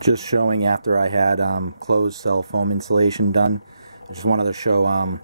just showing after I had um, closed cell foam insulation done. I just wanted to show um,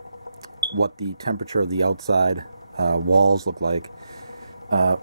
what the temperature of the outside uh, walls look like uh,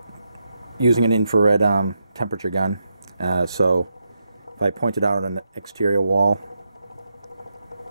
using an infrared um, temperature gun. Uh, so if I pointed out an exterior wall,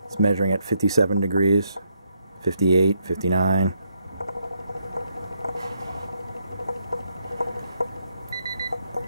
it's measuring at 57 degrees, 58, 59.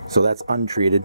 So that's untreated.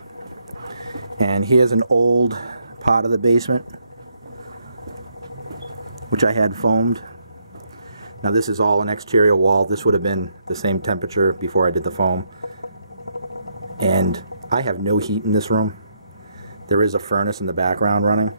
And here's an old part of the basement, which I had foamed. Now this is all an exterior wall. This would have been the same temperature before I did the foam. And I have no heat in this room. There is a furnace in the background running.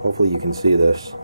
Hopefully you can see this.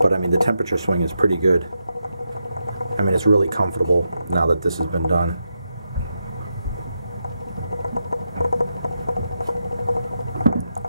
But I mean the temperature swing is pretty good. I mean it's really comfortable now that this has been done.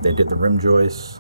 They did the rim joists.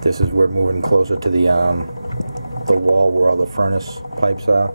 This is we're moving closer to the um, the wall where all the furnace pipes are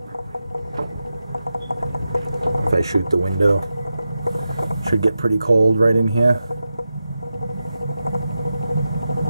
if I shoot the window. Should get pretty cold right in here.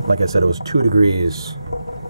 Like I said, it was 2 degrees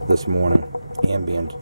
this morning, ambient.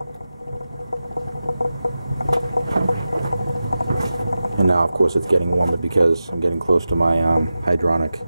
And now, of course, it's getting warmer because I'm getting close to my um, hydronic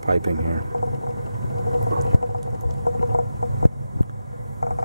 piping here.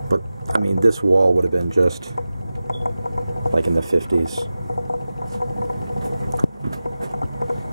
But, I mean, this wall would have been just like in the 50s.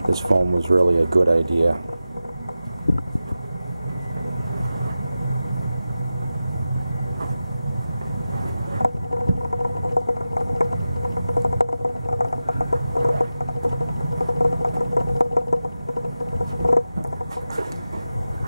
This foam was really a good idea.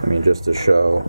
I mean, just to show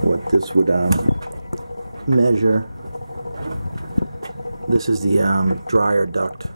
what this would um, measure. This is the um, dryer duct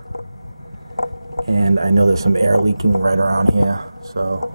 and I know there's some air leaking right around here so.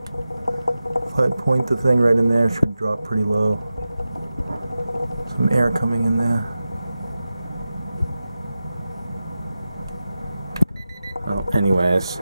If I point the thing right in there should drop pretty low. Some air coming in there. Well anyways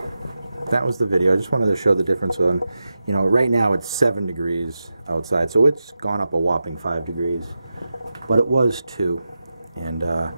that was the video. I just wanted to show the difference on you know right now it's seven degrees outside so it's gone up a whopping five degrees. But it was two and uh,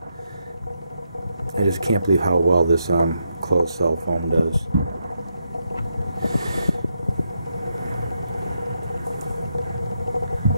I just can't believe how well this um, closed cell foam does.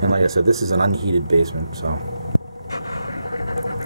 And like I said, this is an unheated basement, so.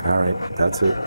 Alright, that's it.